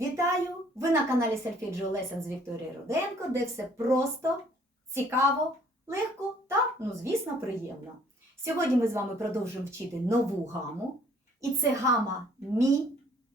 Вітаю! Ви на каналі Solfeggio Lessons з Вікторією Руденко, де все просто, цікаво, легко та, ну, звісно, приємно. Сьогодні ми з вами продовжуємо вчити нову гаму, і це гама Мі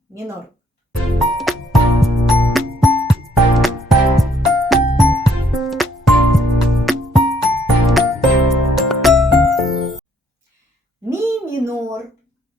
мінор. Мі мінор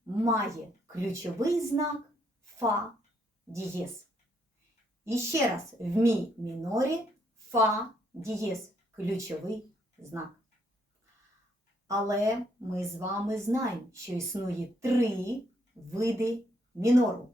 має ключовий знак Фа дієз. І ще раз, в мі мінорі Фа дієз ключовий знак. Але ми з вами знаємо, що існує три види мінору: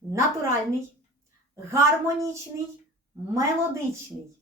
натуральний, гармонічний, мелодичний.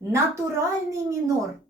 Натуральний мінор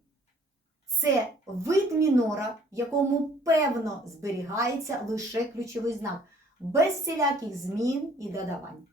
це вид мінора, в якому певно зберігається лише ключовий знак, без всіляких змін і додавань.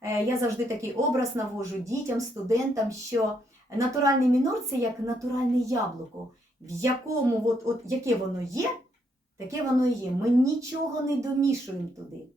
Е, Я завжди такий образ навожу дітям, студентам, що натуральний мінор це як натуральне яблуко, в якому, от, от, яке воно є, таке воно і є. Ми нічого не домішуємо туди.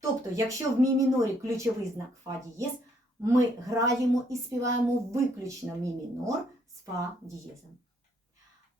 Тобто, якщо в мі мінорі ключовий знак фа дієз, ми граємо і співаємо виключно мі мінор з фа дієзом.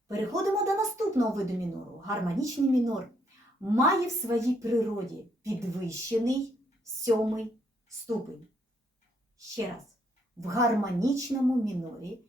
Переходимо до наступного виду мінору. Гармонічний мінор має в своїй природі підвищений сьомий ступень. Ще раз, в гармонічному мінорі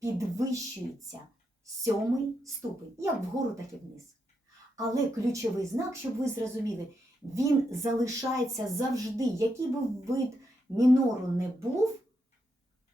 підвищується сьомий ступень, як вгору, так і вниз. Але ключовий знак, щоб ви зрозуміли, він залишається завжди, який би вид мінору не був,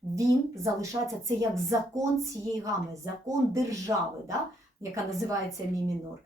він залишається це як закон цієї гами, закон держави, да? яка називається мі мінор.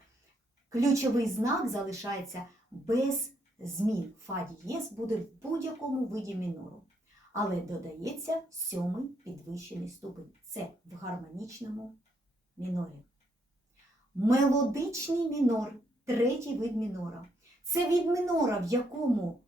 Ключовий знак залишається без змін. Фа дієз буде в будь-якому виді мінору. Але додається сьомий підвищений ступень. Це в гармонічному мінорі. Мелодичний мінор третій вид мінора. Це від мінора, в якому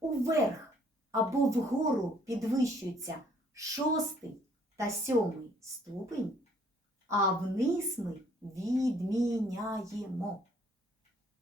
уверх або вгору підвищується шостий та сьомий ступень, а вниз ми відміняємо.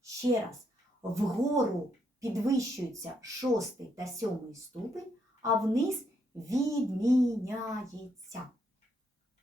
Ще раз, вгору підвищується шостий та сьомий ступень, а вниз відміняється.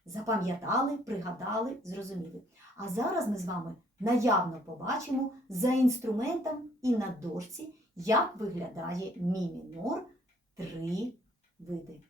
Запам'ятали, пригадали, зрозуміли. А зараз ми з вами наявно побачимо за інструментом і на дошці, як виглядає мі мінор три види.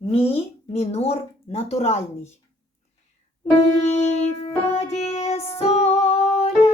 Мі мінор натуральний. Мі, фа, дієз, соль,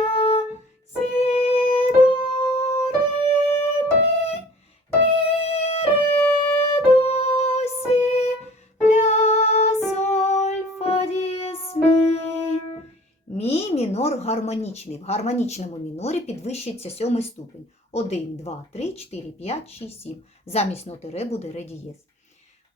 мі, мінор гармонічний. В гармонічному мінорі підвищується сьомий ступень. 1, 2, 3, 4, 5, 6, 7. Замість ноти ре буде ре дієз.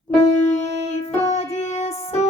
Мі, фа, дієз,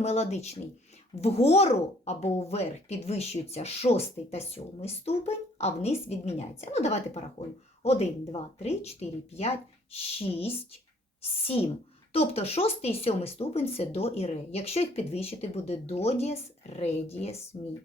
мелодичний. Вгору або вверх підвищується шостий та сьомий ступень, а вниз відміняється. Ну, давайте порахуємо. 1, 2, 3, 4, 5, 6, 7. Тобто шостий і сьомий ступень це до і ре. Якщо їх підвищити, буде до дієс, ре дієс, мі.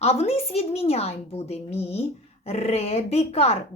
А вниз відміняємо буде мі, ре, бікар.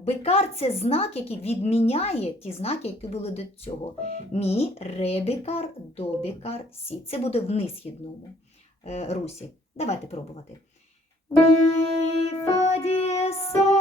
Це знак, який відміняє ті знаки, які були до цього. Мі, ре, бікар, до бікар, сі. Це буде в низхідному е, русі. Давайте пробувати. Мі, фа, ді, соль,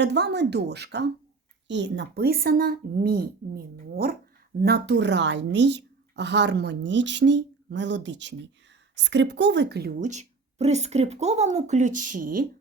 Перед вами дошка і написана мі мінор, натуральний, гармонічний, мелодичний. Скрипковий ключ. При скрипковому ключі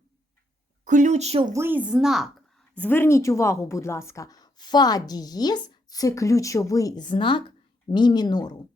ключовий знак. Зверніть увагу, будь ласка, фа дієз це ключовий знак мі мінору.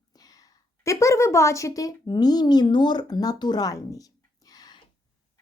Тепер ви бачите мі мінор натуральний.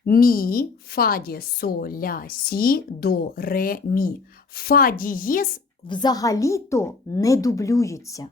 Мі, фа дієс, соль, ля, сі, до, ре, мі. Фа дієс взагалі-то не дублюється.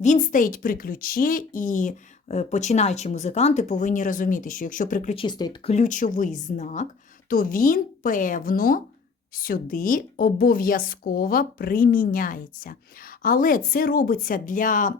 Він стоїть при ключі, і е, починаючі музиканти повинні розуміти, що якщо при ключі стоїть ключовий знак, то він, певно, сюди обов'язково приміняється. Але це робиться для,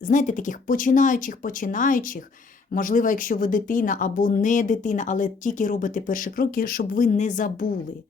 знаєте, таких починаючих починаючих. Можливо, якщо ви дитина або не дитина, але тільки робите перші кроки, щоб ви не забули.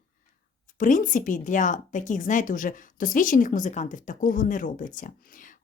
В принципі, для таких, знаєте, вже досвідчених музикантів такого не робиться.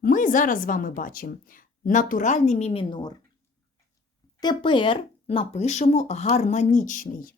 Ми зараз з вами бачимо натуральний мі мінор. Тепер напишемо гармонічний.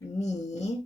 Мі.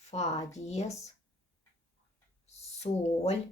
Фа дієс, соль,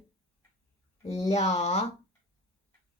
ля,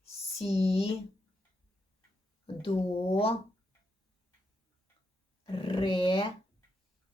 сі, до, ре,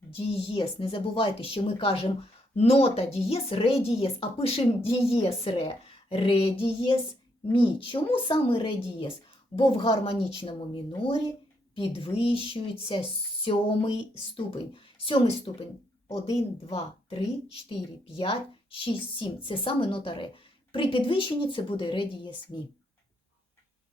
дієс. Не забувайте, що ми кажемо нота дієс, ре дієс, а пишемо дієс ре. Ре дієс, мі. Чому саме ре дієс? Бо в гармонічному мінорі підвищується сьомий ступень. Сьомий ступень 1, 2, 3, 4, 5, 6, 7. Це саме нота ре. При підвищенні це буде ре дієс мі.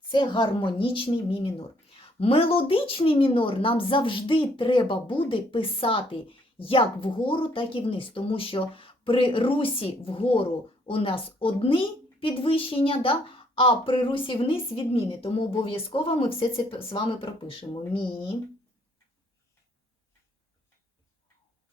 Це гармонічний мі мінор. Мелодичний мінор нам завжди треба буде писати як вгору, так і вниз, тому що при русі вгору у нас одні підвищення, да? а при русі вниз відміни. Тому обов'язково ми все це з вами пропишемо. Мі,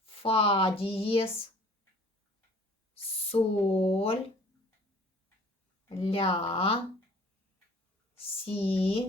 фа дієс, соль, ля, сі,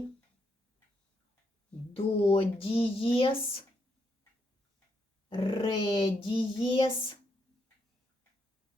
до дієс, ре дієс,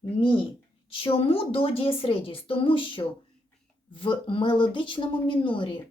мі. Чому до дієс ре дієс? Тому що в мелодичному мінорі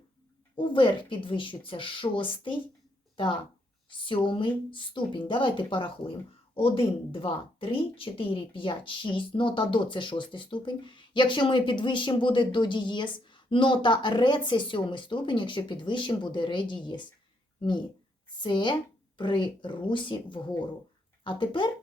уверх підвищується шостий та сьомий ступінь. Давайте порахуємо. 1, 2, 3, 4, 5, 6. Нота до це шостий ступінь. Якщо ми підвищимо, буде до дієс. Нота ре це сьомий ступінь, якщо підвищимо, буде ре дієс. Мі. Це при русі вгору. А тепер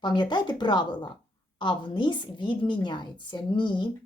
пам'ятайте правила, а вниз відміняється. Мі.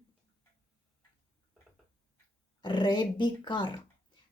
Ребікар.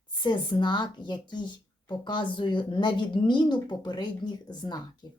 Це знак, який показує на відміну попередніх знаків.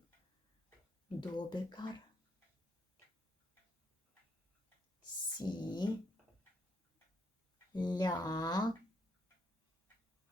Добекар. Сі. Ля.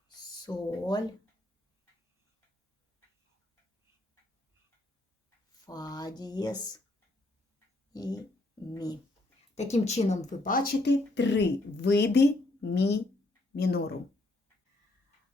Соль. Фа дієс і мі. Таким чином, ви бачите три види мі мінору.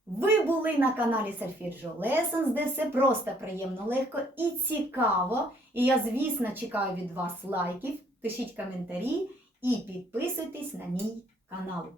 Ви були на каналі Solfeggio Lessons, де все просто приємно, легко і цікаво. І я, звісно, чекаю від вас лайків, пишіть коментарі і підписуйтесь на мій канал.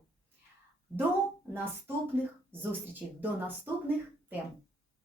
До наступних зустрічей, до наступних тем.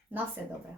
На все добре!